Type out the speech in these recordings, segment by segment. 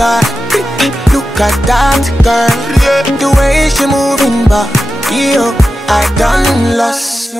at that girl, the way she moving back, yo, I done lost.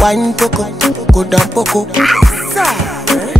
Wine poko, go down poko.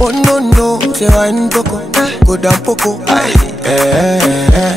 Oh no no, say wine poko, go down poko. Eh, eh, eh.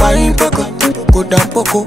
Wine poko, go down poko.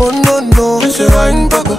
Oh no no, say wine poko,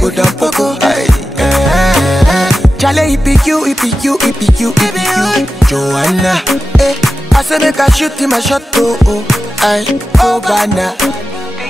go down poko. Aye, eh, eh, eh. Chale, it be you, it be you, it be you, it be you, Joanna. Eh, I say make I shoot him a shot, oh oh, aye, oh banana. Do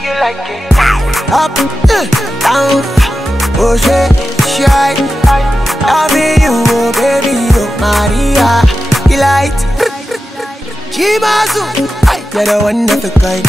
you like it? Up, eh, down, oh shit, shy. Loving you, oh baby, oh Maria, delight. I get a one of a kind.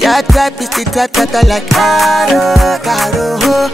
Your type is the type that I like. Caro, caro, oh,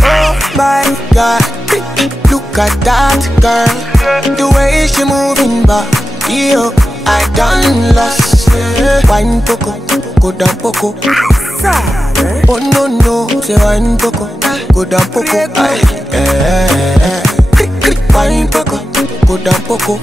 oh my God. Look at that girl, the way she moving back. Yo, I done lost. Wine poko, go down poko. Oh no no, say wine poko, go down poko. Aye, eh, eh, eh. Wine poko, go down poko.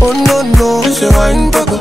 Oh no no, say wine poko,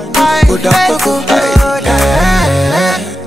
go down poko. Aye, eh,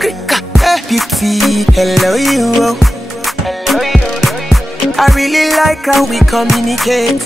eh, eh. Beauty, hello you. Hello, you. I really like how we communicate.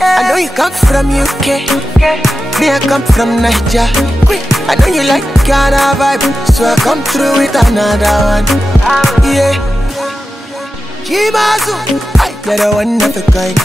I know you come from UK, me I come from Naija. I know you like Ghana vibe, so I come through with another one. Yeah. Jimazu, get a one of a kind.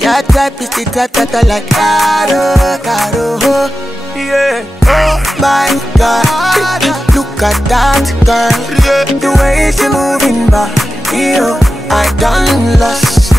Your type is the type that I like. Caro, caro, oh. yeah. Oh my God, look at that girl, the way she moving back. Yo, oh, I done lost.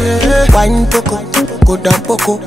Wine poko, go down poko.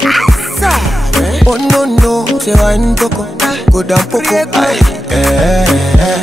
Oh no no, say wine poko, go down poko. Aye, eh, eh.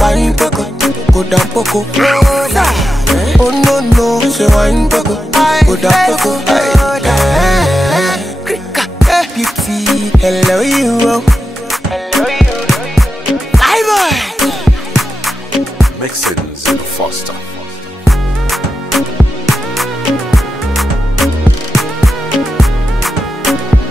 Wine poko, go down poko. Oh no no, say wine poko, go down poko. Aye, eh, eh. Beauty, hello you. Hello, you. Bye bye. Mixins Foster.